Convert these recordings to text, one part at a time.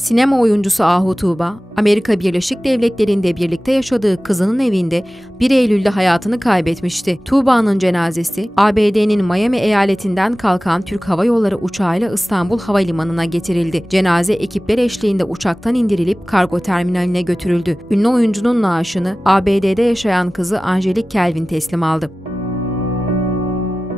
Sinema oyuncusu Ahu Tuğba, Amerika Birleşik Devletleri'nde birlikte yaşadığı kızının evinde 1 Eylül'de hayatını kaybetmişti. Tuğba'nın cenazesi, ABD'nin Miami eyaletinden kalkan Türk Hava Yolları uçağıyla İstanbul Havalimanı'na getirildi. Cenaze ekipler eşliğinde uçaktan indirilip kargo terminaline götürüldü. Ünlü oyuncunun naaşını ABD'de yaşayan kızı Angelique Kelvin teslim aldı.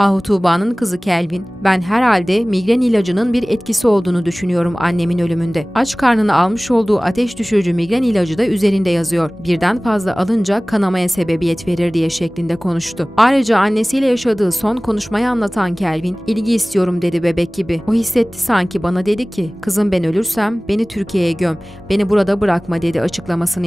Ahu Tuğba'nın kızı Kelvin, ben herhalde migren ilacının bir etkisi olduğunu düşünüyorum annemin ölümünde. Aç karnına almış olduğu ateş düşürücü migren ilacı da üzerinde yazıyor. Birden fazla alınca kanamaya sebebiyet verir diye şeklinde konuştu. Ayrıca annesiyle yaşadığı son konuşmayı anlatan Kelvin, ilgi istiyorum dedi bebek gibi. O hissetti sanki bana dedi ki, kızım ben ölürsem beni Türkiye'ye göm, beni burada bırakma dedi açıklamasını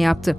yaptı.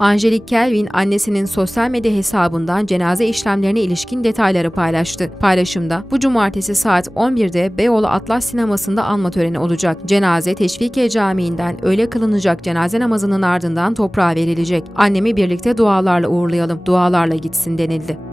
Angelique Kelvin annesinin sosyal medya hesabından cenaze işlemlerine ilişkin detayları paylaştı. Paylaşımda bu cumartesi saat 11'de Beyoğlu Atlas Sineması'nda anma töreni olacak. Cenaze Teşvikiye Camii'nden öğle kılınacak cenaze namazının ardından toprağa verilecek. Annemi birlikte dualarla uğurlayalım, dualarla gitsin denildi.